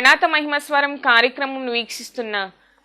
అందరికీ మరణాత మహిమస్వరం కార్యక్రమం వీక్షిస్తున్న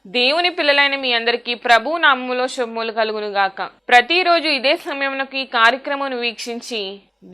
దేవుని పిల్లలైన మీ అందరికీ ప్రభు నామములో శుభములు కలుగును గాక ప్రతిరోజు ఇదే సమయంలో ఈ కార్యక్రమం వీక్షించి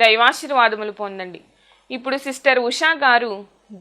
దైవాశీర్వాదములు పొందండి. ఇప్పుడు సిస్టర్ ఉషా గారు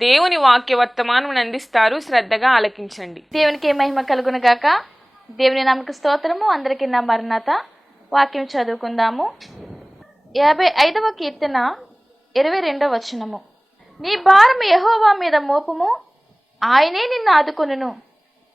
దేవుని వాక్య వర్తమానం అందిస్తారు శ్రద్ధగా ఆలకించండి. దేవునికి మహిమ కలుగును గాక దేవుని నామకు స్తోత్రము అందరికీ నా మరణత. వాక్యం చదువుకుందాము. యాభై ఐదవ కీర్తన ఇరవై రెండవ వచనము. నీ భారం యహోవా మీద మోపుము. ఆయనే నిన్ను ఆదుకొనును.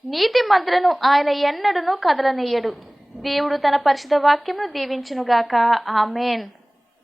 నీతి మంత్రను ఆయన ఎన్నడును కదలనీయడు. దేవుడు తన పరిశుద్ధ వాక్యమును దీవించునుగాక. ఆమెన్.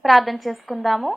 ప్రార్థన చేసుకుందాము.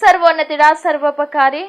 సర్వోన్నతిడా సర్వోపకారి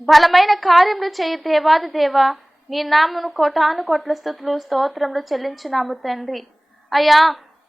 బలమైన కార్యములు చేయి దేవాది దేవా. నీ నామును కోటాను కోట్ల స్థుతులు స్తోత్రములు చెల్లించున్నాము తండ్రి. అయ్యా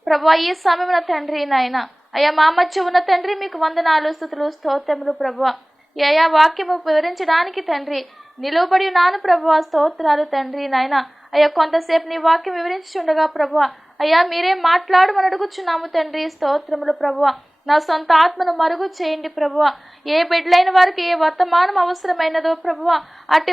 ప్రభా ఈ సమయమున తండ్రి నాయన. అయ్యా మా మధ్య ఉన్న తండ్రి మీకు వందనాలు స్థుతులు స్తోత్రములు ప్రభా. అయ్యా వాక్యము వివరించడానికి తండ్రి. నిలువబడి నాను ప్రభువ స్తోత్రాలు తండ్రి నాయన. అయ్యా కొంతసేపు నీ వాక్యం వివరించుండగా ప్రభువ. అయ్యా మీరే మాట్లాడమని అడుగుచున్నాము తండ్రి స్తోత్రములు ప్రభువ. నా సొంత ఆత్మను మరుగు చేయండి ప్రభువ. ఏ బిడ్డలైన వారికి ఏ వర్తమానం అవసరమైనదో ప్రభువ. అట్టి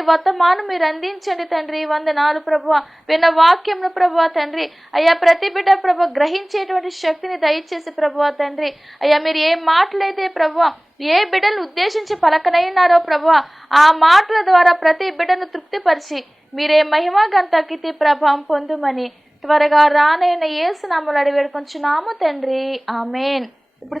వర్తమానం మీరు అందించండి తండ్రి. వందనాలు ప్రభువ. విన్న వాక్యంను ప్రభువ తండ్రి. అయ్యా ప్రతి బిడ్డ ప్రభు గ్రహించేటువంటి శక్తిని దయచేసి ప్రభువ తండ్రి. అయ్యా మీరు ఏ మాటలైతే ప్రభువ ఏ బిడ్డను ఉద్దేశించి పలకనైనారో ప్రభువ ఆ మాటల ద్వారా ప్రతి బిడ్డను తృప్తిపరిచి మీరే మహిమా గంతకితి ప్రభావం పొందుమని త్వరగా రానైన ఏసునామలు అడిగి వేడుకొంచున్నాము తండ్రి. ఆమెన్. ఇప్పుడు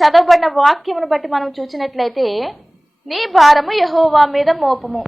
చదవబడిన వాక్యమును బట్టి మనం చూసినట్లయితే నీ భారము యహోవా మీద మోపము.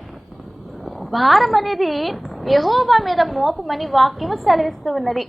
భారం అనేది యహోవా మీద మోపమని వాక్యము సెలవిస్తూ ఉన్నది.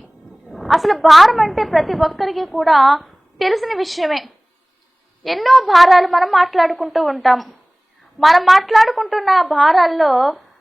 అసలు భారం అంటే ప్రతి ఒక్కరికి కూడా తెలిసిన విషయమే. ఎన్నో భారాలు మనం మాట్లాడుకుంటూ ఉంటాం. మనం మాట్లాడుకుంటున్న భారాల్లో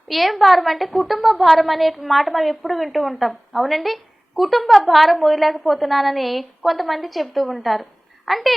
ఏం భారం అంటే కుటుంబ భారం అనే మాట మనం ఎప్పుడు వింటూ ఉంటాం. అవునండి? కుటుంబ భారం మోయలేకపోతున్నానని కొంతమంది చెప్తూ ఉంటారు. అంటే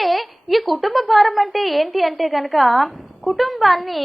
ఈ కుటుంబ భారం అంటే ఏంటి అంటే కనుక కుటుంబాన్ని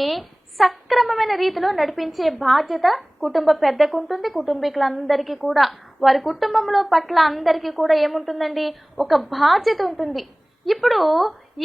సక్రమమైన రీతిలో నడిపించే బాధ్యత కుటుంబ పెద్దకు ఉంటుంది కుటుంబీకులందరికీ కూడా. వారి కుటుంబంలో పట్ల అందరికీ కూడా ఏముంటుందండి? ఒక బాధ్యత ఉంటుంది. ఇప్పుడు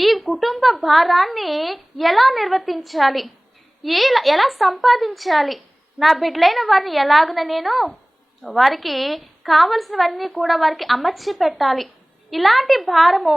ఈ కుటుంబ భారాన్ని ఎలా నిర్వర్తించాలి? ఏ ఎలా సంపాదించాలి? నా బిడ్డలైన వారిని ఎలాగున నేను వారికి కావలసినవన్నీ కూడా వారికి అమర్చి పెట్టాలి ఇలాంటి భారము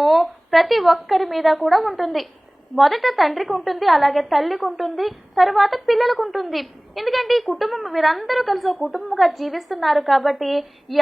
ప్రతి ఒక్కరి మీద కూడా ఉంటుంది. మొదట తండ్రికి ఉంటుంది అలాగే తల్లికి ఉంటుంది తర్వాత పిల్లలకు ఉంటుంది. ఎందుకంటే ఈ కుటుంబం వీరందరూ కలిసి ఒక కుటుంబంగా జీవిస్తున్నారు కాబట్టి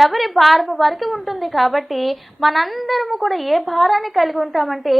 ఎవరి భారము వారికి ఉంటుంది కాబట్టి మనందరము కూడా ఏ భారాన్ని కలిగి ఉంటామంటే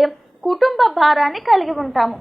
కుటుంబ భారాన్ని కలిగి ఉంటాము.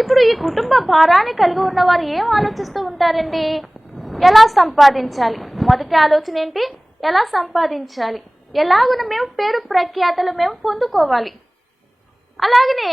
ఇప్పుడు ఈ కుటుంబ భారాన్ని కలిగి ఉన్నవారు ఏం ఆలోచిస్తూ ఉంటారండి? ఎలా సంపాదించాలి? మొదటి ఆలోచన ఏంటి? ఎలా సంపాదించాలి? ఎలాగున మేము పేరు ప్రఖ్యాతలు మేము పొందుకోవాలి? అలాగనే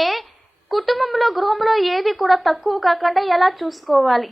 కుటుంబంలో గృహంలో ఏది కూడా తక్కువ కాకుండా ఎలా చూసుకోవాలి?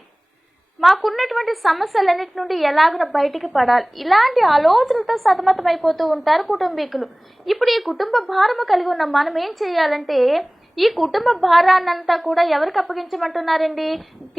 మాకున్నటువంటి సమస్యలన్నిటి నుండి ఎలాగున బయటికి పడాలి. ఇలాంటి ఆలోచనలతో సతమతమైపోతూ ఉంటారు కుటుంబీకులు. ఇప్పుడు ఈ కుటుంబ భారము కలిగి ఉన్న మనం ఏం చేయాలంటే ఈ కుటుంబ భారాన్నంతా కూడా ఎవరికి అప్పగించమంటున్నారండి?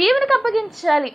దేవునికి అప్పగించాలి.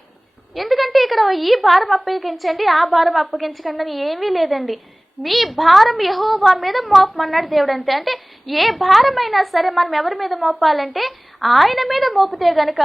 ఎందుకంటే ఇక్కడ ఈ భారం అప్పగించండి ఆ భారం అప్పగించకండి అని ఏమీ లేదండి. మీ భారం యహోవా మీద మోపమన్నాడు దేవుడు అంతే అంటే ఏ భారమైనా సరే మనం ఎవరి మీద మోపాలంటే ఆయన మీద మోపితే గనుక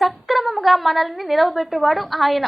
సక్రమముగా మనల్ని నిలవబెట్టువాడు ఆయన.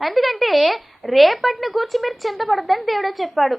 ఎందుకంటే రేపటిని గురించి మీరు చింతపడద్దని దేవుడే చెప్పాడు.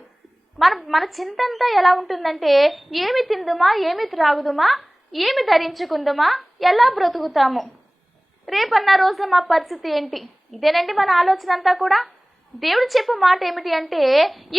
మన మన చింత అంతా ఎలా ఉంటుందంటే ఏమి తిందుమా ఏమి త్రాగుదుమా ఏమి ధరించుకుందుమా ఎలా బ్రతుకుతాము? రేపన్న రోజున మా పరిస్థితి ఏంటి? ఇదేనండి మన ఆలోచన అంతా కూడా? దేవుడు చెప్పు మాట ఏమిటి అంటే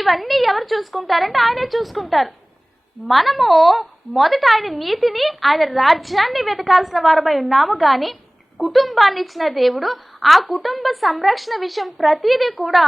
ఇవన్నీ ఎవరు చూసుకుంటారంటే ఆయనే చూసుకుంటారు. మనము మొదట ఆయన నీతిని ఆయన రాజ్యాన్ని వెతకాల్సిన వారమై ఉన్నాము కానీ కుటుంబాన్ని ఇచ్చిన దేవుడు ఆ కుటుంబ సంరక్షణ విషయం ప్రతిదీ కూడా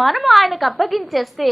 మనము ఆయనకు అప్పగించేస్తే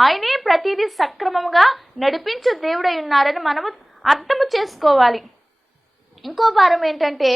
ఆయనే ప్రతిదీ సక్రమంగా నడిపించే దేవుడై ఉన్నారని మనము అర్థము చేసుకోవాలి. ఇంకో భారం ఏంటంటే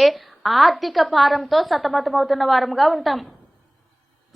ఆర్థిక భారంతో సతమతమవుతున్న వారముగా ఉంటాం.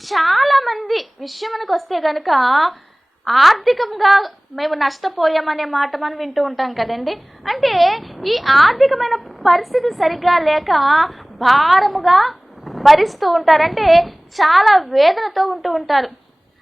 చాలామంది విషయమునకు వస్తే కనుక ఆర్థికంగా మేము నష్టపోయామనే మాట మనం వింటూ ఉంటాం కదండి. అంటే ఈ ఆర్థికమైన పరిస్థితి సరిగ్గా లేక భారముగా భరిస్తూ ఉంటారంటే చాలా వేదనతో ఉంటూ ఉంటారు.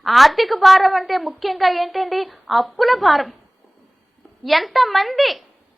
ఆర్థిక భారం అంటే ముఖ్యంగా ఏంటండి? అప్పుల భారం. ఎంతమంది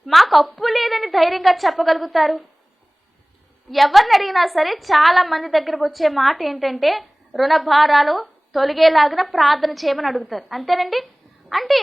మాకు అప్పు లేదని ధైర్యంగా చెప్పగలుగుతారు? ఎవరిని అడిగినా సరే చాలా మంది దగ్గరకు వచ్చే మాట ఏంటంటే రుణభారాలు తొలగేలాగిన ప్రార్థన చేయమని అడుగుతారు. అంతేనండి? అంటే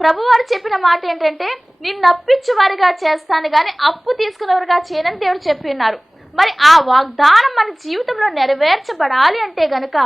ప్రభువారు చెప్పిన మాట ఏంటంటే నిన్ను అప్పించేవారిగా చేస్తాను కానీ అప్పు తీసుకునేవారుగా చేయనని దేవుడు చెప్పి ఉన్నారు. మరి ఆ వాగ్దానం మన జీవితంలో నెరవేర్చబడాలి అంటే గనుక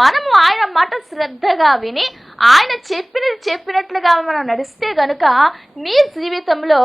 మనము ఆయన మాట శ్రద్ధగా విని ఆయన చెప్పినది చెప్పినట్లుగా మనం నడిస్తే గనుక నీ జీవితంలో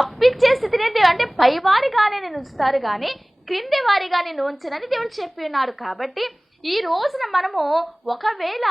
అప్పిచ్చే స్థితిని అంటే పైవారిగానే నేను ఉంచుతారు కానీ క్రింది వారిగా నేను ఉంచనని దేవుడు చెప్పి ఉన్నారు కాబట్టి ఈ రోజున మనము ఒకవేళ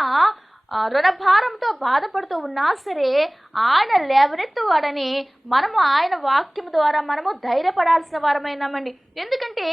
రుణభారంతో బాధపడుతూ ఉన్నా సరే ఆయన లేవనెత్తువాడని మనము ఆయన వాక్యం ద్వారా మనము ధైర్యపడాల్సిన వారమైనామండి ఎందుకంటే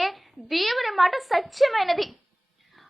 దేవుని మాట సత్యమైనది.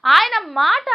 ఆయన మాట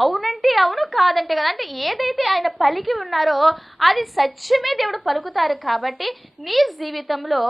అవునంటే అవును కాదంటే కదా. అంటే ఏదైతే ఆయన పలికి ఉన్నారో అది సత్యమే దేవుడు పలుకుతారు కాబట్టి నీ జీవితంలో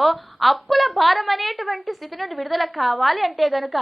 అప్పుల భారం అనేటువంటి స్థితి నుండి విడుదల కావాలి అంటే గనుక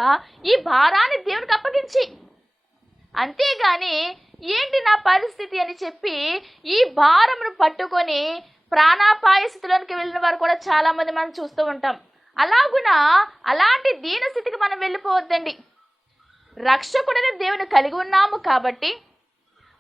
ఈ భారాన్ని దేవుడికి అప్పగించి. అంతేగాని ఏంటి నా పరిస్థితి అని చెప్పి ఈ భారమును పట్టుకొని ప్రాణాపాయ స్థితిలోనికి వెళ్ళిన వారు కూడా చాలామంది మనం చూస్తూ ఉంటాం. అలాగున అలాంటి దీన స్థితికి మనం వెళ్ళిపోవద్దండి. రక్షకుడని దేవుని కలిగి ఉన్నాము కాబట్టి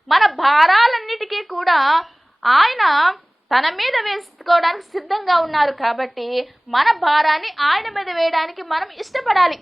మన భారాలన్నిటికీ కూడా ఆయన తన మీద వేసుకోవడానికి సిద్ధంగా ఉన్నారు కాబట్టి మన భారాన్ని ఆయన మీద వేయడానికి మనం ఇష్టపడాలి.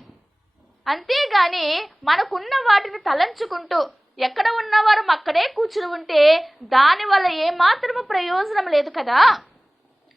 అంతేగాని మనకున్న వాటిని తలంచుకుంటూ ఎక్కడ ఉన్నవారు అక్కడే కూర్చుని ఉంటే దానివల్ల ఏమాత్రము ప్రయోజనం లేదు కదా.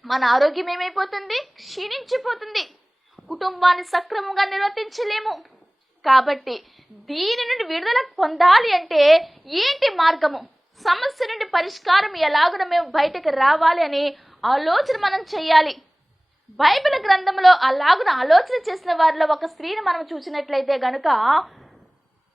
మన ఆరోగ్యం ఏమైపోతుంది? క్షీణించిపోతుంది. కుటుంబాన్ని సక్రమంగా నిర్వర్తించలేము. కాబట్టి దీని నుండి విడుదల పొందాలి అంటే ఏంటి మార్గము? సమస్య నుండి పరిష్కారం ఎలాగున మేము బయటకు రావాలి అని ఆలోచన మనం చేయాలి. బైబిల్ గ్రంథంలో అలాగున ఆలోచన చేసిన వారిలో ఒక స్త్రీని మనం చూసినట్లయితే గనుక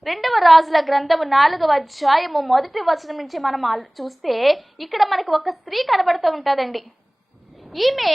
రెండవ రాజుల గ్రంథము నాలుగవ అధ్యాయము మొదటి వచనం నుంచి మనం చూస్తే ఇక్కడ మనకు ఒక స్త్రీ కనబడుతూ ఉంటుందండి. ఈమె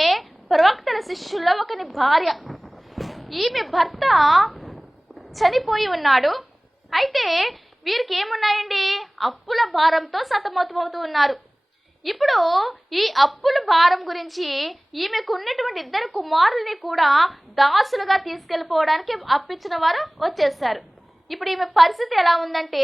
ప్రవక్తల శిష్యుల్లో ఒకని భార్య. ఈమె భర్త చనిపోయి ఉన్నాడు. అయితే వీరికి ఏమున్నాయండి? అప్పుల భారంతో సతమతమవుతూ ఉన్నారు. ఇప్పుడు ఈ అప్పుల భారం గురించి ఈమెకు ఉన్నటువంటి ఇద్దరు కుమారుల్ని కూడా దాసులుగా తీసుకెళ్ళిపోవడానికి అప్పించిన వారు వచ్చేసారు ఇప్పుడు ఈమె పరిస్థితి ఎలా ఉందంటే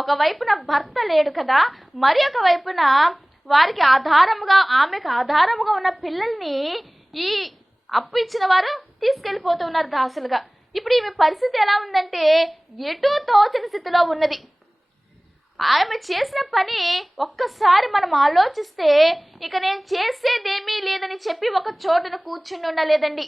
ఒకవైపున భర్త లేడు కదా మరి ఒక వైపున వారికి ఆధారముగా ఆమెకు ఆధారముగా ఉన్న పిల్లల్ని ఈ అప్పు ఇచ్చిన వారు తీసుకెళ్ళిపోతున్నారు దాసులుగా. ఇప్పుడు ఈమె పరిస్థితి ఎలా ఉందంటే ఎటు తోచని స్థితిలో ఉన్నది. ఆమె చేసిన పని ఒక్కసారి మనం ఆలోచిస్తే ఇక నేను చేసేదేమీ లేదని చెప్పి ఒక చోటున కూర్చుని ఉండలేదండి.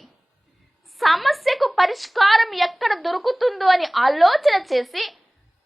సమస్యకు పరిష్కారం ఎక్కడ దొరుకుతుందో అని ఆలోచన చేసి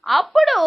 అప్పుడు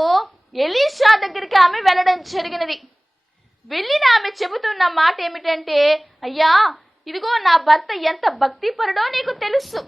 ఎలీషా దగ్గరికి ఆమె వెళ్ళడం జరిగినది. వెళ్ళిన ఆమె చెబుతున్న మాట ఏమిటంటే అయ్యా ఇదిగో నా భర్త ఎంత భక్తిపరుడో నీకు తెలుసు.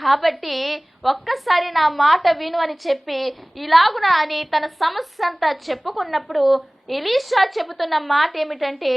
కాబట్టి ఒక్కసారి నా మాట విను అని చెప్పి ఇలాగున అని తన సమస్య అంతా చెప్పుకున్నప్పుడు ఎలీషా చెబుతున్న మాట ఏమిటంటే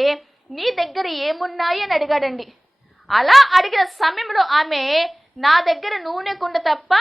నీ దగ్గర ఏమున్నాయి? అని అడిగాడండి. అలా అడిగిన సమయంలో ఆమె నా దగ్గర నూనె కుండ తప్ప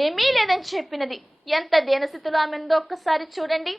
ఏమీ లేదని చెప్పినది. ఎంత దేనస్థితిలో ఆమె ఉందో ఒక్కసారి చూడండి.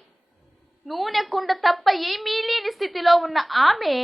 నూనె కుండ తప్ప ఏమీ లేని స్థితిలో ఉన్న ఆమె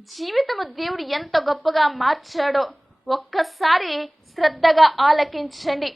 జీవితము దేవుడు ఎంత గొప్పగా మార్చాడో ఒక్కసారి శ్రద్ధగా ఆలకించండి.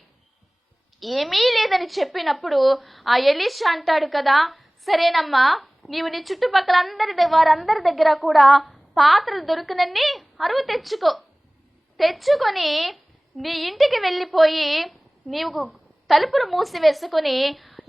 ఏమీ లేదని చెప్పినప్పుడు ఆ ఎలీషా అంటాడు కదా సరేనమ్మా నీవు నీ చుట్టుపక్కల అందరి వారందరి దగ్గర కూడా పాత్రలు దొరికినన్ని అరువు తెచ్చుకో. తెచ్చుకొని నీ ఇంటికి వెళ్ళిపోయి నీవు తలుపులు మూసివేసుకొని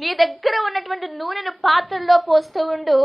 నీ దగ్గర ఉన్నటువంటి నూనెను పాత్రల్లో పోస్తూ ఉండు.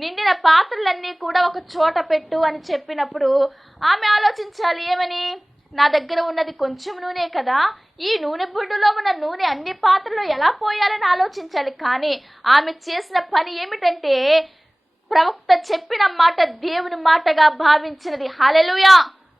నిండిన పాత్రలన్నీ కూడా ఒక చోట పెట్టు అని చెప్పినప్పుడు ఆమె ఆలోచించాలి ఏమని? నా దగ్గర ఉన్నది కొంచెం నూనె కదా. ఈ నూనె బుడ్డులో ఉన్న నూనె అన్ని పాత్రలో ఎలా పోయాలని ఆలోచించాలి? కానీ ఆమె చేసిన పని ఏమిటంటే ప్రవక్త చెప్పిన మాట దేవుని మాటగా భావించినది. హాలెలుయా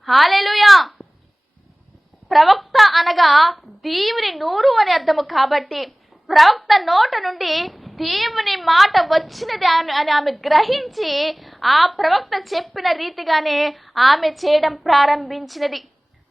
హాలెలుయా ప్రవక్త అనగా దేవుని నూరు అని అర్థము కాబట్టి ప్రవక్త నోట నుండి దేవుని మాట వచ్చినది అని అని ఆమె గ్రహించి ఆ ప్రవక్త చెప్పిన రీతిగానే ఆమె చేయడం ప్రారంభించినది.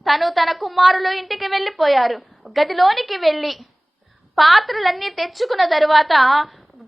తను తన కుమారులు ఇంటికి వెళ్ళిపోయారు. గదిలోనికి వెళ్ళి పాత్రలన్నీ తెచ్చుకున్న తరువాత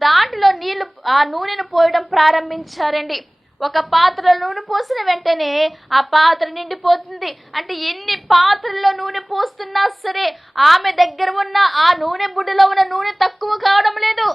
దాంట్లో నీళ్ళు ఆ నూనెను పోయడం ప్రారంభించారండి. ఒక పాత్రలో నూనె పోసిన వెంటనే ఆ పాత్ర నిండిపోతుంది. అంటే ఎన్ని పాత్రల్లో నూనె పోస్తున్నా సరే ఆమె దగ్గర ఉన్న ఆ నూనె బుడ్డలో ఉన్న నూనె తక్కువ కావడం లేదు.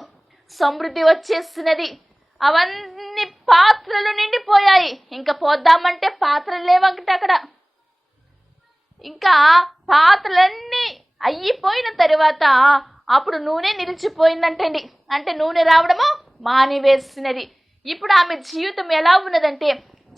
సమృద్ధి వచ్చేస్తున్నది. అవన్నీ పాత్రలు నిండిపోయాయి. ఇంకా పోద్దామంటే పాత్రలు లేవంటే అక్కడ. ఇంకా పాత్రలన్నీ అయిపోయిన తర్వాత అప్పుడు నూనె నిలిచిపోయిందంటండి. అంటే నూనె రావడము మానివేసినది. ఇప్పుడు ఆమె జీవితం ఎలా ఉన్నదంటే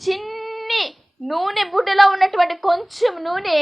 చిన్ని నూనె బుడ్డలో ఉన్నటువంటి కొంచెం నూనె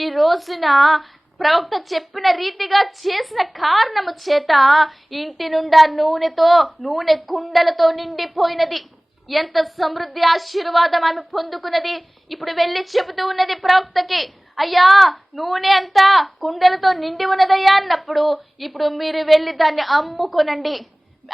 ఈ రోజున ప్రవక్త చెప్పిన రీతిగా చేసిన కారణము చేత ఇంటి నుండా నూనెతో నూనె కుండలతో నిండిపోయినది. ఎంత సమృద్ధి ఆశీర్వాదం ఆమె పొందుకున్నది. ఇప్పుడు వెళ్ళి చెబుతూ ఉన్నది ప్రవక్తకి. అయ్యా నూనె అంతా కుండలతో నిండి ఉన్నదయ్యా అన్నప్పుడు ఇప్పుడు మీరు వెళ్ళి దాన్ని అమ్ముకొనండి.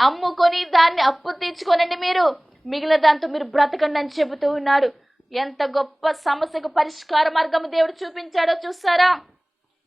అమ్ముకొని దాన్ని అప్పు తీర్చుకోనండి మీరు. మిగిలిన దాంతో మీరు బ్రతకండి అని చెబుతూ ఉన్నాడు ఎంత గొప్ప సమస్యకు పరిష్కార మార్గం దేవుడు చూపించాడో చూస్తారా?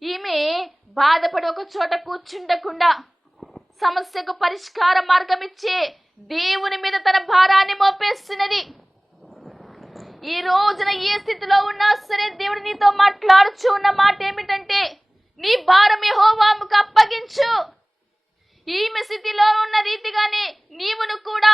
ఈమె బాధపడి ఒక చోట కూర్చుండకుండా సమస్యకు పరిష్కార మార్గం ఇచ్చే దేవుని మీద తన భారాన్ని మోపేస్తున్నది. ఈ రోజున ఏ స్థితిలో ఉన్నా సరే దేవుడు నీతో మాట్లాడుచు ఉన్న మాట ఏమిటంటే నీ భారం యెహోవాముకు అప్పగించు. ఈమె స్థితిలో ఉన్న రీతిగానే నీవును కూడా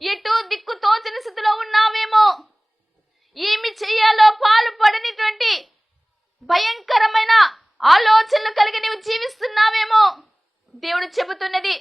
ఎటు దిక్కు తోచని స్థితిలో ఉన్నావేమో. ఈమె చెయ్యాలో పాలు పడనిటువంటి భయంకరమైన ఆలోచనలు కలిగి నీవు జీవిస్తున్నావేమో. దేవుడు చెబుతున్నది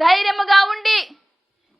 ధైర్యముగా ఉండి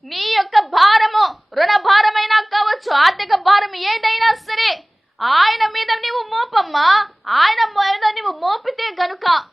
నీ యొక్క భారము రుణ భారమైనా కావచ్చు ఆర్థిక భారం ఏదైనా సరే ఆయన మీద నీవు మోపమ్మా. ఆయన మీద నీవు మోపితే గనుక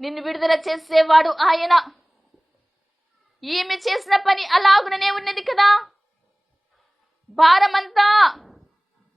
నిన్ను విడుదల చేసేవాడు ఆయన. ఈమె చేసిన పని అలాగుననే ఉన్నది కదా. భారమంతా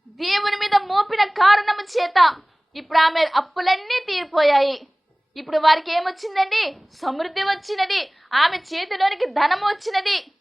దేవుని మీద మోపిన కారణము చేత ఇప్పుడు ఆమె అప్పులన్నీ తీరిపోయాయి. ఇప్పుడు వారికి ఏమొచ్చిందండి? సమృద్ధి వచ్చినది. ఆమె చేతిలోనికి ధనం వచ్చినది.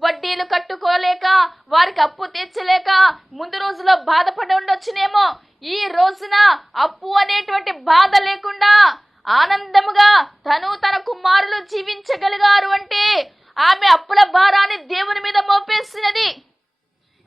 వడ్డీలు కట్టుకోలేక వారికి అప్పు తీర్చలేక ముందు రోజులో బాధపడి ఉండొచ్చునేమో. ఈ రోజున అప్పు అనేటువంటి బాధ లేకుండా ఆనందముగా తను తన కుమారులు జీవించగలిగారు అంటే ఆమె అప్పుల భారాన్ని దేవుని మీద మోపేస్తున్నది.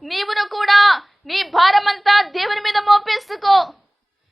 నీవును కూడా నీ భారమంతా దేవుని మీద మోపేసుకో.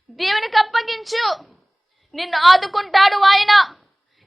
దేవునికి అప్పగించు. నిన్ను ఆదుకుంటాడు ఆయన.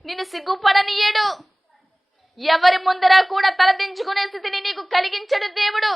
నిన్ను సిగ్గుపడనియడు. ఎవరి ముందర కూడా తలదించుకునే స్థితిని నీకు కలిగించడు దేవుడు.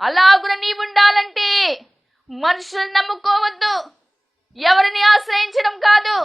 అలాగున నీవుండాలంటే మనుషులు నమ్ముకోవద్దు. ఎవరిని ఆశ్రయించడం కాదు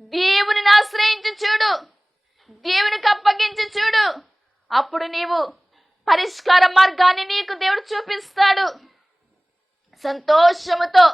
దేవునిని ఆశ్రయించి చూడు. దేవునికి అప్పగించి చూడు. అప్పుడు నీవు పరిష్కార మార్గాన్ని నీకు దేవుడు చూపిస్తాడు. సంతోషముతో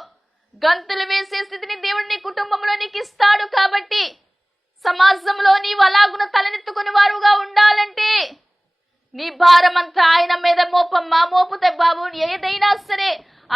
గంతులు వేసే స్థితిని దేవుడు నీ కుటుంబంలో నీకు ఇస్తాడు కాబట్టి సమాజంలో నీవు అలాగున తలనెత్తుకుని వారుగా ఉండాలంటే నీ భారమంతా ఆయన మీద మోపమ్మా మోపుతే బాబు. ఏదైనా సరే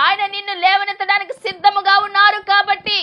ఆయన నిన్ను లేవనెత్తడానికి సిద్ధముగా ఉన్నారు కాబట్టి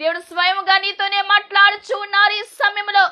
దేవుడు స్వయంగా నీతోనే మాట్లాడుచు ఉన్నారు ఈ సమయంలో.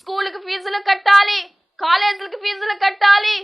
స్కూల్కి ఫీజులు కట్టాలి కాలేజీలకు ఫీజులు కట్టాలి.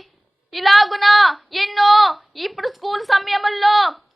ఇలాగున ఎన్నో ఇప్పుడు స్కూల్ సమయంలో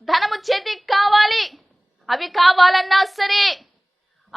ధనము చేతికి కావాలి. అవి కావాలన్నా సరే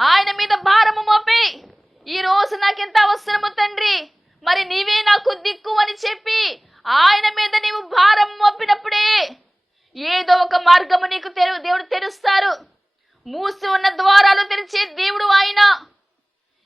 ఆయన మీద భారము మోపి. ఈ రోజు నాకెంత అవసరము తండ్రి. మరి నీవే నాకు దిక్కు అని చెప్పి ఆయన మీద నీవు భారం మోపినప్పుడే ఏదో ఒక మార్గము నీకు తెరు దేవుడు తెరుస్తారు. మూసి ఉన్న ద్వారాలు తెరిచే దేవుడు ఆయన.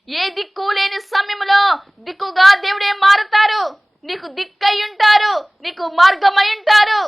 ఏ దిక్కు లేని సమయంలో దిక్కుగా దేవుడే మారుతారు. నీకు దిక్కై ఉంటారు నీకు మార్గమై ఉంటారు.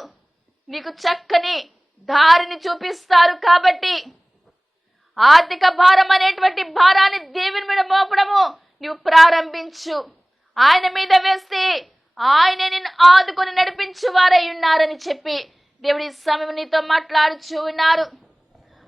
నీకు చక్కని దారిని చూపిస్తారు కాబట్టి ఆర్థిక భారం అనేటువంటి భారాన్ని దేవుని మీద మోపడము నువ్వు ప్రారంభించు. ఆయన మీద వేస్తే ఆయన నిన్ను ఆదుకొని నడిపించు వారై ఉన్నారని చెప్పి దేవుడి సమయం నీతో మాట్లాడుచూ ఉన్నారు.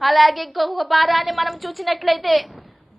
అలాగే ఇంకొక భారాన్ని మనం చూసినట్లయితే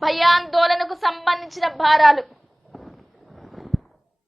భయాందోళనకు సంబంధించిన భారాలు.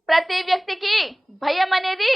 ప్రతి వ్యక్తికి భయం అనేది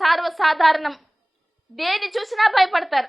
సర్వసాధారణం. దేన్ని చూసినా భయపడతారు.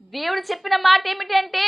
దేవుడు చెప్పిన మాట ఏమిటి అంటే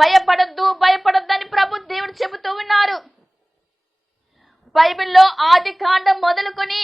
భయపడద్దు భయపడద్దని ప్రభు దేవుడు చెబుతూ ఉన్నారు. బైబిల్లో ఆది కాండం మొదలుకొని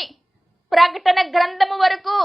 ప్రకటన గ్రంథము వరకు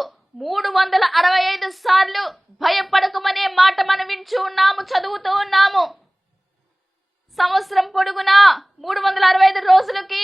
మూడు వందల అరవై ఐదు సార్లు భయపడకమనే మాట మనం వించు ఉన్నాము చదువుతూ ఉన్నాము. సంవత్సరం పొడుగునా మూడు వందల అరవై ఐదు రోజులకి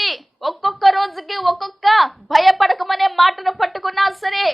ఒక్కొక్క రోజుకి ఒక్కొక్క భయపడకమనే మాటను పట్టుకున్నా సరే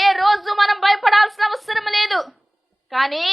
ఏ రోజు మనం భయపడాల్సిన అవసరం లేదు. కానీ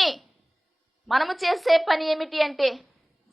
మనము చేసే పని ఏమిటి అంటే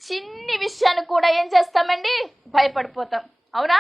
చిన్ని విషయాన్ని కూడా ఏం చేస్తామండి? భయపడిపోతాం. అవునా?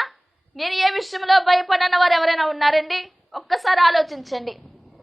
నేను ఏ విషయంలో భయపడన్న వారు ఎవరైనా ఉన్నారండి? ఒక్కసారి ఆలోచించండి.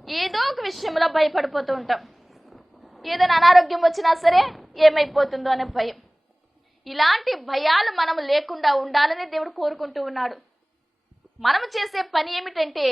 ఏదో ఒక విషయంలో భయపడిపోతూ ఉంటాం. ఏదైనా అనారోగ్యం వచ్చినా సరే ఏమైపోతుందో అనే భయం. ఇలాంటి భయాలు మనం లేకుండా ఉండాలని దేవుడు కోరుకుంటూ ఉన్నాడు. మనము చేసే పని ఏమిటంటే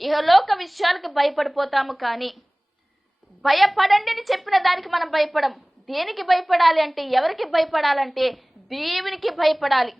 ఇహలోక విషయాలకు భయపడిపోతాము కానీ భయపడండి అని చెప్పిన దానికి మనం భయపడం. దేనికి భయపడాలి అంటే ఎవరికి భయపడాలంటే దేవునికి భయపడాలి.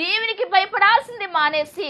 దేవునికి భయపడాల్సింది మానేసి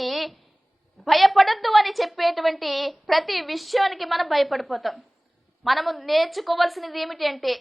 భయపడద్దు అని చెప్పేటువంటి ప్రతి విషయానికి మనం భయపడిపోతాం. మనము నేర్చుకోవాల్సినది ఏమిటి అంటే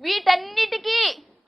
వీటన్నిటికీ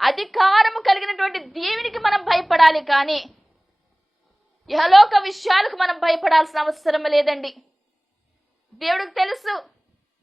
అధికారము కలిగినటువంటి దేవునికి మనం భయపడాలి కానీ యహలోక విషయాలకు మనం భయపడాల్సిన అవసరం లేదండి. దేవుడికి తెలుసు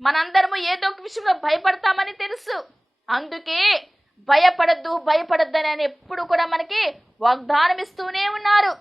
మనందరము ఏదో ఒక విషయంలో భయపడతామని తెలుసు. అందుకే భయపడద్దు భయపడద్దు అని ఎప్పుడు కూడా మనకి వాగ్దానం ఇస్తూనే ఉన్నారు.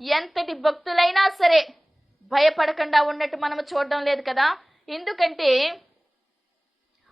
ఎంతటి భక్తులైనా సరే భయపడకుండా ఉన్నట్టు మనము చూడడం లేదు కదా. ఎందుకంటే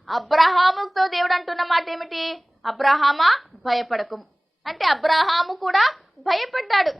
అబ్రహాముతో దేవుడు అంటున్న మాట ఏమిటి? అబ్రహామా భయపడకు. అంటే అబ్రహాము కూడా భయపడ్డాడు.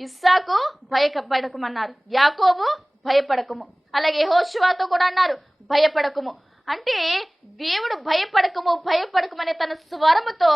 ఇస్సాకు భయపడకమన్నారు యాకోబు భయపడకము. అలాగే హోషువాతో కూడా అన్నారు భయపడకము. అంటే దేవుడు భయపడకము భయపడకము అనే తన స్వరముతో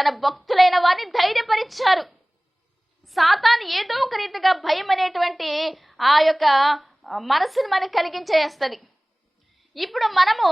తన భక్తులైన వారిని ధైర్యపరిచారు. సాతాను ఏదో ఒక రీతిగా భయం అనేటువంటి ఆ యొక్క మనసును మనకు కలిగించేస్తుంది. ఇప్పుడు మనము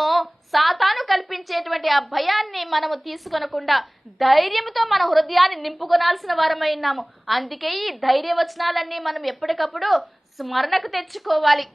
సాతాను కల్పించేటువంటి ఆ భయాన్ని మనము తీసుకొనకుండా ధైర్యంతో మన హృదయాన్ని నింపుకొనాల్సిన వారమై ఉన్నాము. అందుకే ఈ ధైర్యవచనాలన్నీ మనం ఎప్పటికప్పుడు స్మరణకు తెచ్చుకోవాలి.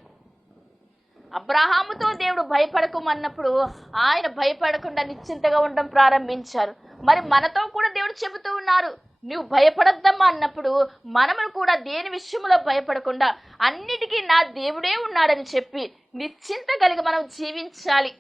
అబ్రహాముతో దేవుడు భయపడకమన్నప్పుడు ఆయన భయపడకుండా నిశ్చింతగా ఉండడం ప్రారంభించారు. మరి మనతో కూడా దేవుడు చెబుతూ ఉన్నారు నువ్వు భయపడద్దమ్మా అన్నప్పుడు మనము కూడా దేని విషయంలో భయపడకుండా అన్నిటికీ నా దేవుడే ఉన్నాడని చెప్పి నిశ్చింత కలిగి మనం జీవించాలి.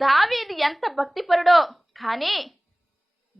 దావీది ఎంత భక్తిపరుడో కానీ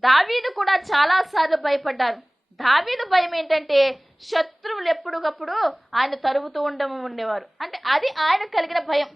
దావీదు కూడా చాలాసార్లు భయపడ్డారు. దావీదు భయం ఏంటంటే శత్రువులు ఎప్పుడుకప్పుడు ఆయన తరుగుతూ ఉండడం ఉండేవారు. అంటే అది ఆయన కలిగిన భయం.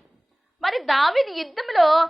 మరి దావిని యుద్ధంలో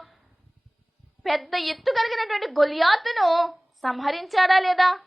పెద్ద ఎత్తు కలిగినటువంటి గొలియాతును సంహరించాడా లేదా?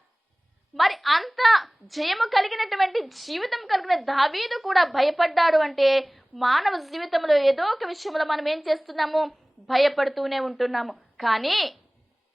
మరి అంత జయము కలిగినటువంటి జీవితం కలిగిన దావీదు కూడా భయపడ్డాడు అంటే మానవ జీవితంలో ఏదో ఒక విషయంలో మనం ఏం చేస్తున్నాము? భయపడుతూనే ఉంటున్నాము. కానీ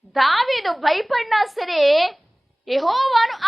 దావీదు భయపడినా సరే యహోవాను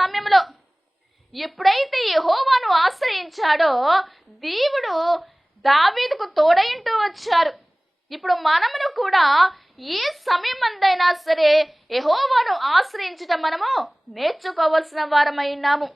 సమయంలో ఎప్పుడైతే యహోవాను ఆశ్రయించాడో దేవుడు దావీదుకు తోడయింటూ వచ్చారు. ఇప్పుడు మనమును కూడా ఏ సమయం అందైనా సరే యహోవాను ఆశ్రయించటం మనము నేర్చుకోవలసిన వారమై ఉన్నాము.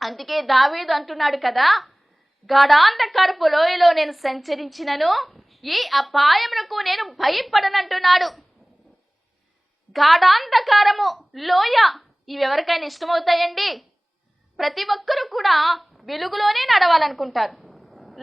అందుకే దావీదు అంటున్నాడు కదా గాఢాంధకరపు లోయలో నేను సంచరించినను ఈ అపాయమునకు నేను భయపడనంటున్నాడు. గాఢాంధకారము లోయ ఇవి ఎవరికైనా ఇష్టమవుతాయండి? ప్రతి ఒక్కరూ కూడా వెలుగులోనే నడవాలనుకుంటారు.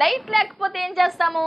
లైట్ లేకపోతే ఏం చేస్తాము?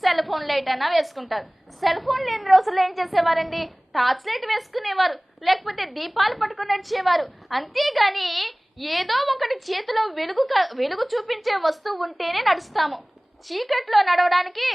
సెల్ ఫోన్ లైట్ అయినా వేసుకుంటారు. సెల్ ఫోన్ లేని రోజుల్లో ఏం చేసేవారండి? టార్చ్ లైట్ వేసుకునేవారు లేకపోతే దీపాలు పట్టుకుని నడిచేవారు. అంతేగాని ఏదో ఒకటి చేతిలో వెలుగు వెలుగు చూపించే వస్తువు ఉంటేనే నడుస్తాము. చీకట్లో నడవడానికి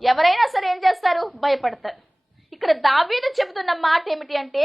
ఎవరైనా సరే ఏం చేస్తారు? భయపడతారు. ఇక్కడ దావీదు చెబుతున్న మాట ఏమిటి అంటే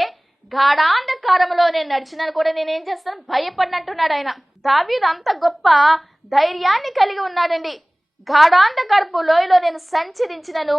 గాఢాంధకారంలో నేను నడిచినాను కూడా నేనేం చేస్తాను? భయపడినట్టున్నాడు ఆయన. దావీదు అంత గొప్ప ధైర్యాన్ని కలిగి ఉన్నాడండి. గాఢాంధకరపు లోయలో నేను సంచరించినను.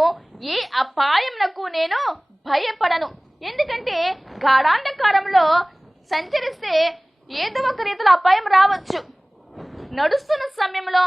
ఏ అపాయంనకు నేను భయపడను. ఎందుకంటే గాఢాంధకారంలో సంచరిస్తే ఏదో ఒక రీతిలో అపాయం రావచ్చు. నడుస్తున్న సమయంలో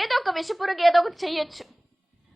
ఏదో ఒక విషపురుగు ఏదో ఒకటి చెయ్యొచ్చు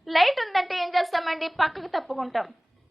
లైట్ ఉందంటే ఏం చేస్తామండి? పక్కకు తప్పుకుంటాం.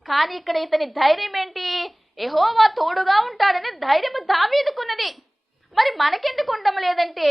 కానీ ఇక్కడ ఇతని ధైర్యం ఏంటి ఎహోవా తోడుగా ఉంటాడని ధైర్యం దావీదుకున్నది. మరి మనకెందుకు ఉండడం లేదంటే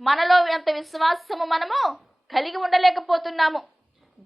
మనలో ఎంత విశ్వాసము మనము కలిగి ఉండలేకపోతున్నాము.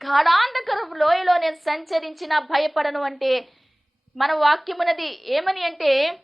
గాఢాంధకర లోయలో నేను సంచరించిన భయపడను అంటే మన వాక్యమున్నది ఏమని అంటే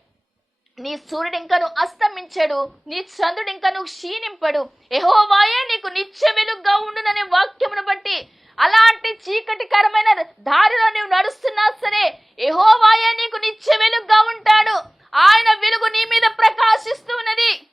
నీ సూర్యుడు ఇంకను అస్తమించడు నీ చంద్రుడు ఇంకను క్షీణింపడు. ఎహోవాయే నీకు నిత్య వెలుగ్గా ఉండుననే వాక్యమును బట్టి అలాంటి చీకటికరమైన దారిలో నువ్వు నడుస్తున్నా సరే ఎహోవాయే నీకు నిత్య వెలుగుగా ఉంటాడు. ఆయన వెలుగు నీ మీద ప్రకాశిస్తూ ఉన్నది.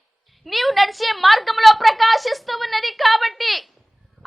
నీవు నడిచే మార్గంలో ప్రకాశిస్తూ ఉన్నది కాబట్టి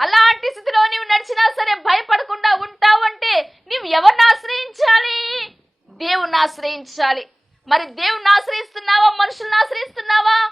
అలాంటి స్థితిలో నీవు నడిచినా సరే భయపడకుండా ఉంటావంటే నీవు ఎవరిని ఆశ్రయించాలి? దేవుణ్ణి ఆశ్రయించాలి. మరి దేవుణ్ణి ఆశ్రయిస్తున్నావా? మనుషుల్ని ఆశ్రయిస్తున్నావా?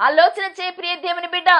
ఆలోచన చే ప్రియ దేవుని బిడ్డ.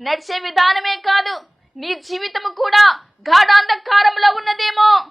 నడిచే విధానమే కాదు. నీ జీవితము కూడా గాఢాంధకారంలో ఉన్నదేమో.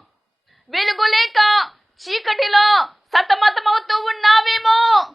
వెలుగు లేక చీకటిలో సతమతమవుతూ ఉన్నావేమో.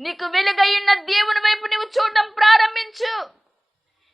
నీకు వెలుగయ్యున్న దేవుని వైపు నీవు చూడడం ప్రారంభించు.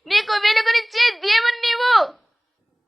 నీకు వెలుగునిచ్చే దేవుని నీవు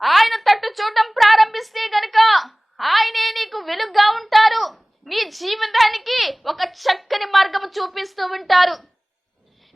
ఆయన తట్టు చూడటం ప్రారంభిస్తే గనుక ఆయనే నీకు వెలుగుగా ఉంటారు. నీ జీవితానికి ఒక చక్కని మార్గము చూపిస్తూ ఉంటారు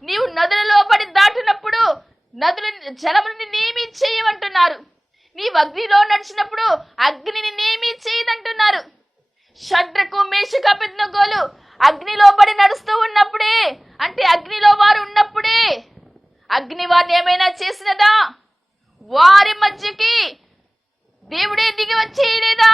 నీవు నదులలో పడి దాటినప్పుడు నదులు జలముని నేమి చేయమంటున్నారు నీ అగ్నిలో నడిచినప్పుడు అగ్నిని నేమి చేయదంటున్నారు షడ్రకు మేషక పెద్దగోలు అగ్నిలో పడి నడుస్తూ ఉన్నప్పుడే అంటే అగ్నిలో వారు ఉన్నప్పుడే అగ్ని వారిని ఏమైనా చేసినదా? వారి మధ్యకి దేవుడే దిగి వచ్చేయలేదా?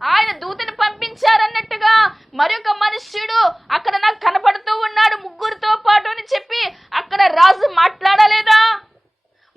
ఆయన దూతను పంపించారన్నట్టుగా మరొక మనుష్యుడు అక్కడ నాకు కనపడుతూ ఉన్నాడు ముగ్గురితో పాటు అని చెప్పి అక్కడ రాజు మాట్లాడలేదా?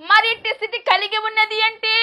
మరి స్థితి కలిగి ఉన్నది అంటే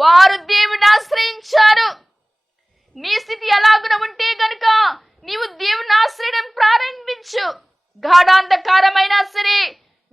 వారు దేవుని ఆశ్రయించారు. నీ స్థితి ఎలాగున ఉంటే గనుక నీవు దేవుని ఆశ్రయడం ప్రారంభించు. గాఢాంధకారమైనా సరే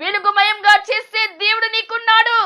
వెలుగుమయంగా చేసే దేవుడు నీకున్నాడు.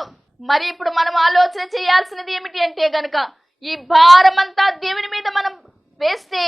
మరి ఇప్పుడు మనం ఆలోచన చేయాల్సినది ఏమిటి అంటే గనుక ఈ భారమంతా దేవుని మీద మనం వేస్తే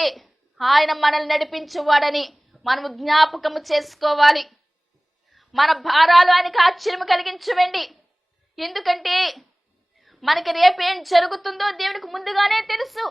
ఆయన మనల్ని నడిపించేవాడని మనము జ్ఞాపకము చేసుకోవాలి. మన భారాలు ఆయనకు ఆశ్చర్యం కలిగించవండి ఎందుకంటే మనకి రేపేం జరుగుతుందో దేవునికి ముందుగానే తెలుసు.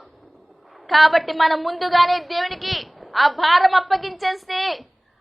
కాబట్టి మనం ముందుగానే దేవునికి ఆ భారం అప్పగించేస్తే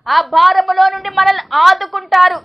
ఆ భారములో నుండి మనల్ని ఆదుకుంటారు.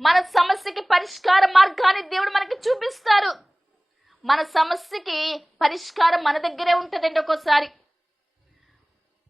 మన సమస్యకి పరిష్కార మార్గాన్ని దేవుడు మనకి చూపిస్తారు. మన సమస్యకి పరిష్కారం మన దగ్గరే ఉంటుందండి ఒక్కోసారి.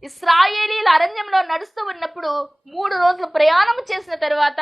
ఇస్రాయేలీల అరణ్యంలో నడుస్తూ ఉన్నప్పుడు మూడు రోజులు ప్రయాణం చేసిన తర్వాత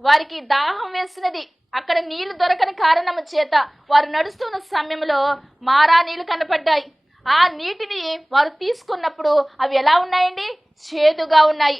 వారికి దాహం వేసినది. అక్కడ నీళ్ళు దొరకని కారణం చేత వారు నడుస్తున్న సమయంలో మారా నీళ్ళు కనపడ్డాయి. ఆ నీటిని వారు తీసుకున్నప్పుడు అవి ఎలా ఉన్నాయండి? చేదుగా ఉన్నాయి.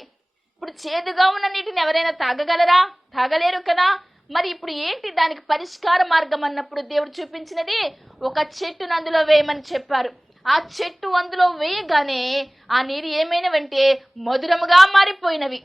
ఇప్పుడు చేదుగా ఉన్న నీటిని ఎవరైనా తాగగలరా? తాగలేరు కదా? మరి ఇప్పుడు ఏంటి దానికి పరిష్కార మార్గం అన్నప్పుడు దేవుడు చూపించినది? ఒక చెట్టును అందులో వేయమని చెప్పారు. ఆ చెట్టు అందులో వేయగానే ఆ నీరు ఏమైనవంటే మధురముగా మారిపోయినవి.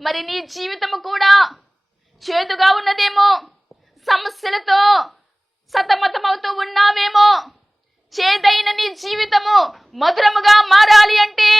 మరి నీ జీవితము కూడా చేదుగా ఉన్నదేమో. సమస్యలతో సతమతమవుతూ ఉన్నావేమో. చేదైన నీ జీవితము మధురముగా మారాలి అంటే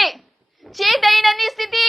చేదైన నీ స్థితి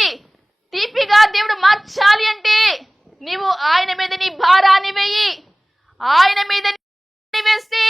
తీపిగా దేవుడు మార్చాలి అంటే నీవు ఆయన మీద నీ భారాన్ని వేయి. ఆయన మీద వేస్తే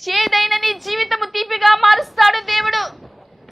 చేదైన నీ జీవితము తీపిగా మారుస్తాడు దేవుడు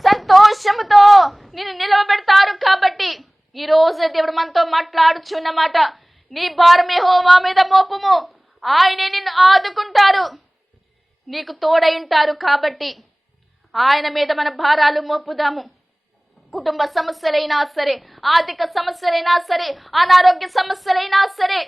సంతోషముతో నిన్ను నిలవబెడతారు కాబట్టి ఈ రోజు దేవుడు మనతో మాట్లాడుచున్నమాట. నీ భారమే హోమా మీద మోపము. ఆయనే నిన్ను ఆదుకుంటారు. నీకు తోడై ఉంటారు కాబట్టి ఆయన మీద మన భారాలు మోపుదాము. కుటుంబ సమస్యలైనా సరే ఆర్థిక సమస్యలైనా సరే అనారోగ్య సమస్యలైనా సరే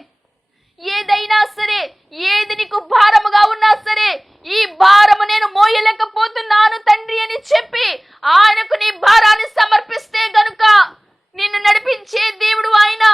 ఏదైనా సరే ఏది నీకు భారముగా ఉన్నా సరే ఈ భారము నేను మోయలేకపోతున్నాను తండ్రి అని చెప్పి ఆయనకు నీ భారాన్ని సమర్పిస్తే గనుక నిన్ను నడిపించే దేవుడు ఆయన.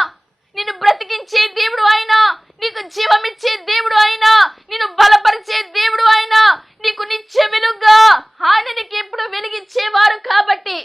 నిన్ను బ్రతికించే దేవుడు ఆయన. నీకు జీవమిచ్చే దేవుడు ఆయన. నిన్ను బలపరిచే దేవుడు ఆయన. నీకు నిత్య వెలుగ్గా ఆయన నీకు ఎప్పుడు వెలిగించేవారు కాబట్టి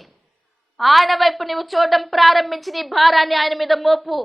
ఆయన వైపు నీవు చూడడం ప్రారంభించి నీ భారాన్ని ఆయన మీద మోపు.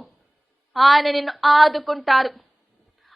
ఆయన నిన్ను ఆదుకుంటారు.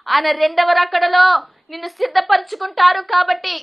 ఆయన రెండవ రకడలో నిన్ను సిద్ధపరచుకుంటారు కాబట్టి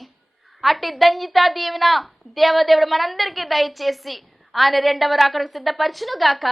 అట్టి ధన్యత దీవెన దేవదేవుడు మనందరికీ దయచేసి ఆయన రెండవ రాకడకు సిద్ధపరచునుగాక.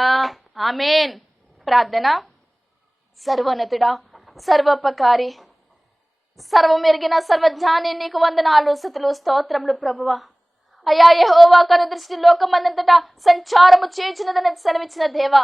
ఆమెన్. ప్రార్థన. సర్వోన్నతుడా సర్వోపకారి సర్వమెరిగిన సర్వజ్ఞాని నీకు వందనాలు స్థుతులు స్తోత్రములు ప్రభువ. అయా యహోవా కను దృష్టి లోకమందంతటా సంచారము చేసినదని సెలవిచ్చిన దేవా.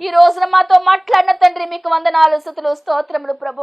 ఈ రోజున మాతో మాట్లాడిన తండ్రి మీకు వందనాలు స్థుతులు స్తోత్రములు ప్రభు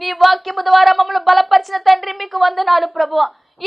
నీ వాక్యము ద్వారా మమ్మల్ని బలపరిచిన తండ్రి మీకు వందనాలు ప్రభు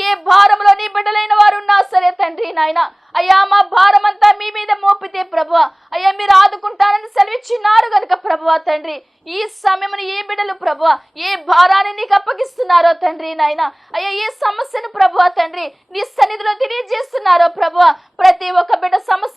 ఏ భారంలో నీ బిడ్డలైన వారు ఉన్నా సరే తండ్రి నాయన. అయ్యా మా భారం అంతా మీ మీద మోపితే ప్రభు అయ్యా మీరు ఆదుకుంటానని సెలవిచ్చినారు గనుక ప్రభువ తండ్రి. ఈ సమయమును ఏ బిడ్డలు ప్రభు ఏ భారాన్ని నీకు అప్పగిస్తున్నారో తండ్రి నాయన. అయ్యా ఏ సమస్యను ప్రభు తండ్రి నీ సన్నిధిలో తెలియజేస్తున్నారో ప్రభు ప్రతి ఒక్క బిడ్డ సమస్య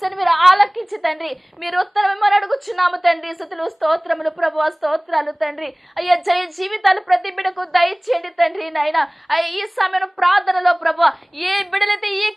మీరు తండ్రి మీరు ఉత్తరమని అడుగుచున్నాము తండ్రి. స్థుతులు స్తోత్రములు ప్రభు స్తోత్రాలు తండ్రి. అయ్యా జయ జీవితాలు ప్రతి బిడకు దయచేయండి తండ్రి నాయన. అయ్యా ఈ సమయం ప్రార్థనలో ప్రభు ఏ బిడలైతే ఏ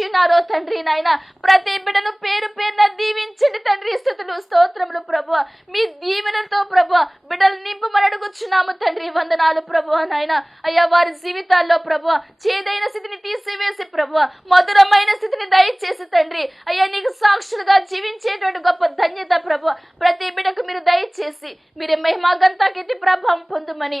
ఉన్నారో తండ్రి నాయన ప్రతి బిడను పేరు పేరున దీవించండి తండ్రి. స్థుతులు స్తోత్రములు ప్రభు మీ దీవెనతో ప్రభు బిడలు నింపమని అడుగుచున్నాము తండ్రి. వందనాలు ప్రభు నాయన. అయ్యా వారి జీవితాల్లో ప్రభు చేదైన స్థితిని తీసివేసి ప్రభు మధురమైన స్థితిని దయచేసి తండ్రి. అయ్యా నీకు సాక్షులుగా జీవించేటువంటి గొప్ప ధన్యత ప్రభు. ప్రతి బిడకు మీరు దయచేసి మీరు మహిమాగంతాకెత్తి ప్రభావం పొందుమని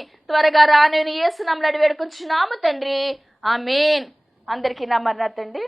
త్వరగా రానని ఏసునామలు అడి వేడుకుంటున్నాము తండ్రి. ఆమెన్. అందరికీ నా మరణతండి